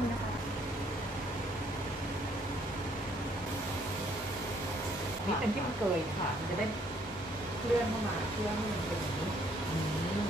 นี่นะคะนี่เป็นที่มันเกยค่ะ มันจะได้เคลื่อนเข้ามาเพื่อให้มันเป็นอย่างนี้อืม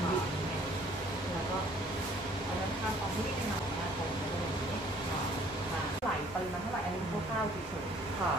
ค่ะแล้วก็เอาด้านข้างของที่นี่หน่อยนะตรงไปเลยอย่างนี้ค่ะค่ะไหลปริมาณเท่าไหร่อันนี้คร่าวๆเฉยๆค่ะ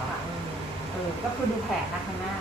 เออ ก็คือดูแผนนะข้างหน้า